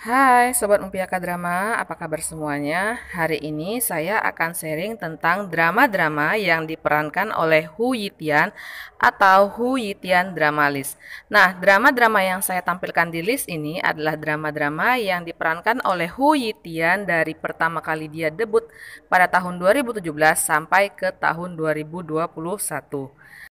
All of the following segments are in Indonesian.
Hai Sobat Umpiaka Drama, apa kabar semuanya? Hari ini saya akan sharing tentang drama-drama yang diperankan oleh Hu Yitian atau Hu Yitian Drama List. Nah, drama-drama yang saya tampilkan di list ini adalah drama-drama yang diperankan oleh Hu Yitian dari pertama kali dia debut pada tahun 2017 sampai ke tahun 2021.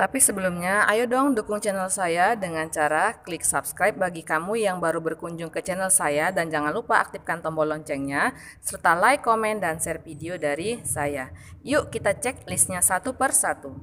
Tapi sebelumnya, ayo dong dukung channel saya dengan cara klik subscribe bagi kamu yang baru berkunjung ke channel saya dan jangan lupa aktifkan tombol loncengnya serta like, komen, dan share video dari saya. Yuk kita cek listnya satu per satu.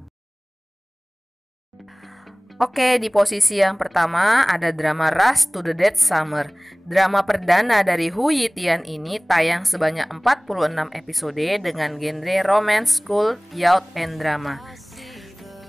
Oke, di posisi yang pertama ada drama Rush to the Dead Summer. Drama perdana dari Hu Yitian ini tayang sebanyak 46 episode dengan genre romance, school, youth, and drama.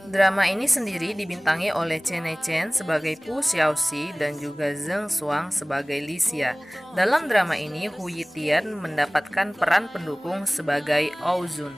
Drama ini sendiri dibintangi oleh Chen Chen sebagai Pu Xiaoxi dan juga Zheng Xuang sebagai Li Xia. Dalam drama ini, Hu Yitian mendapatkan peran pendukung sebagai Ao Zun.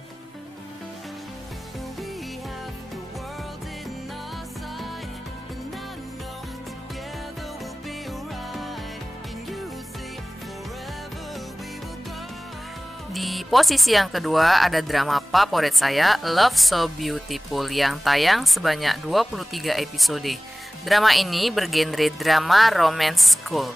Di posisi yang kedua ada drama favorit saya Love So Beautiful yang tayang sebanyak 23 episode. Drama ini bergenre drama romance school.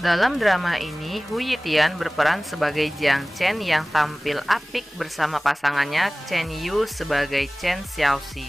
Dalam drama ini, Hu Yitian berperan sebagai Jiang Chen yang tampil apik bersama pasangannya Chen Yu sebagai Chen Xiaoxi.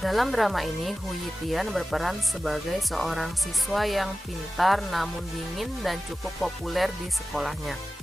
Dalam drama ini, Hu Yitian berperan sebagai seorang siswa yang pintar namun dingin dan cukup populer di sekolahnya.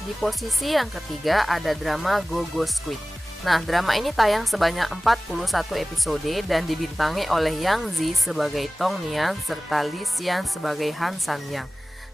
Di posisi yang ketiga ada drama Go Go Squid. Nah, drama ini tayang sebanyak 41 episode dan dibintangi oleh Yang Zi sebagai Tong Nian serta Li Xian sebagai Han San Yang.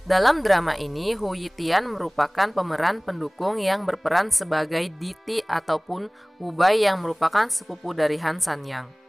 Dalam drama ini, Hu Yitian merupakan pemeran pendukung yang berperan sebagai Diti ataupun Wu Bai yang merupakan sepupu dari Han San Yang.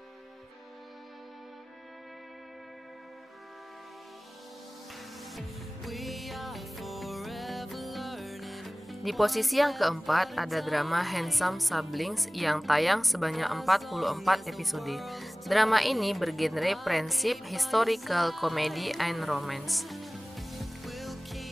Di posisi yang keempat ada drama Handsome Siblings yang tayang sebanyak 44 episode. Drama ini bergenre prinsip historical comedy and romance.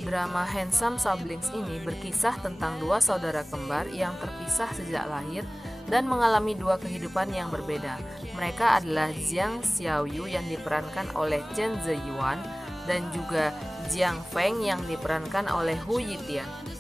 Drama Handsome Siblings ini berkisah tentang dua saudara kembar yang terpisah sejak lahir dan mengalami dua kehidupan yang berbeda. Mereka adalah Jiang Xiaoyu yang diperankan oleh Chen Ziyuan dan juga Jiang Feng yang diperankan oleh Hu Yitian.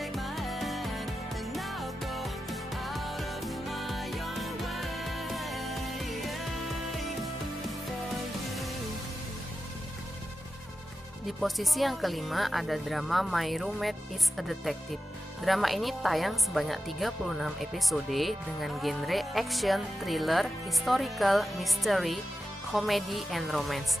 Di posisi yang kelima ada drama My Roommate is a Detective. Drama ini tayang sebanyak 36 episode dengan genre action, thriller, historical, mystery, comedy, and romance.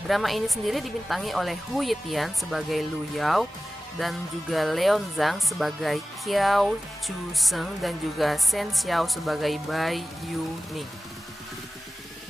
Drama ini sendiri dibintangi oleh Hu Yitian sebagai Lu Yao dan juga Leon Zhang sebagai Qiao Chu Seng dan juga Shen Xiao sebagai Bai Yu Ning.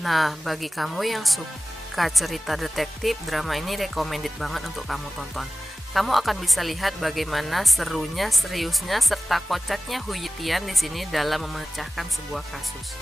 Nah, bagi kamu yang suka suka cerita detektif, drama ini recommended banget untuk kamu tonton. Kamu akan bisa lihat bagaimana serunya, seriusnya, serta kocaknya Huyitian di sini dalam memecahkan sebuah kasus.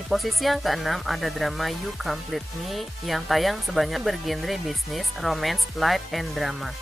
Di posisi yang keenam ada drama You Complete Me yang tayang sebanyak bergenre bisnis, romance, life, and drama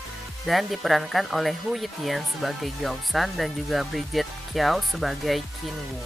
dan diperankan oleh Hu Yitian sebagai Gao San dan juga Bridget Kiao sebagai Qin Wu.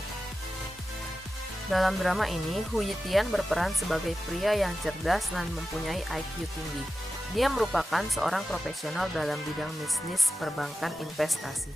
Dalam drama ini, Hu Yitian berperan sebagai pria yang cerdas dan mempunyai IQ tinggi. Dia merupakan seorang profesional dalam bidang bisnis perbankan investasi.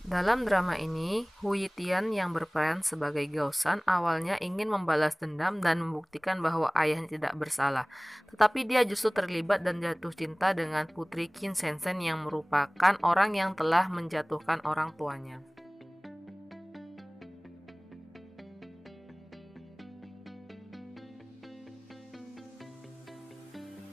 Dalam drama ini, Hu Yitian yang berperan sebagai Gausan awalnya ingin membalas dendam dan membuktikan bahwa ayahnya tidak bersalah. Tetapi dia justru terlibat dan jatuh cinta dengan putri Qin Shenzhen yang merupakan orang yang telah menjatuhkan orang tuanya.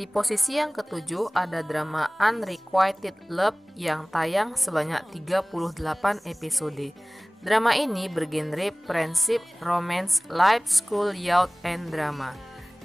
Di posisi yang ketujuh ada drama Unrequited Love yang tayang sebanyak 38 episode. Drama ini bergenre prinsip romance, life, school, youth, and drama.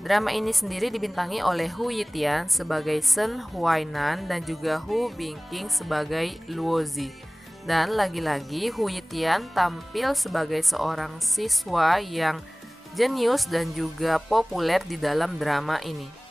Drama ini sendiri dibintangi oleh Hu Yitian sebagai Sen Huainan dan juga Hu Bingking sebagai Luozi. Dan lagi-lagi Hu Yitian tampil sebagai seorang siswa yang jenius dan juga populer di dalam drama ini.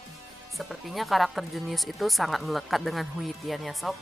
Sepertinya karakter jenius itu sangat melekat dengan Huitian ya sob.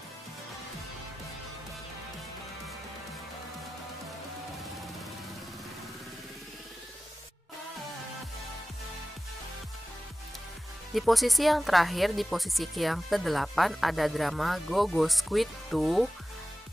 Di posisi yang terakhir, di posisi yang ke-8 ada drama Go Go Squid 2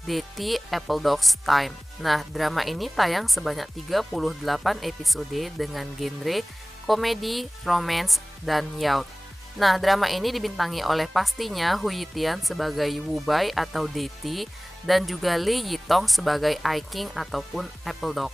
DT Apple Dogs Time. Nah, drama ini tayang sebanyak 38 episode dengan genre komedi, romance, dan yacht. Nah, drama ini dibintangi oleh pastinya Hu Yitian sebagai Wu Bai atau Deti dan juga Li Yitong sebagai I King ataupun Apple Dog.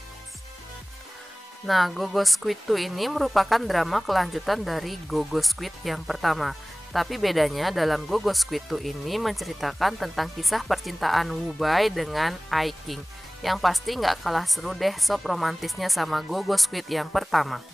Nah, Gogo Squid 2 ini merupakan drama kelanjutan dari Gogo Squid yang pertama. Tapi bedanya dalam Gogo Squid 2 ini menceritakan tentang kisah percintaan Wu Bai dengan I King. Yang pasti nggak kalah seru deh sop romantisnya sama Gogo Squid yang pertama.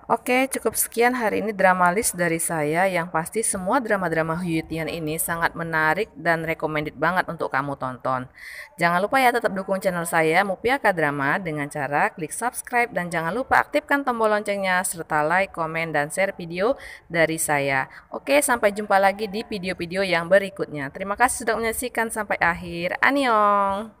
Oke, cukup sekian hari ini drama list dari saya. Yang pasti semua drama-drama Huyutian ini sangat menarik dan recommended banget untuk kamu tonton. Jangan lupa ya tetap dukung channel saya Mupiaka Drama dengan cara klik subscribe dan jangan lupa aktifkan tombol loncengnya serta like, komen, dan share video dari saya. Oke, sampai jumpa lagi di video-video yang berikutnya. Terima kasih sudah menyaksikan sampai akhir. Annyeong!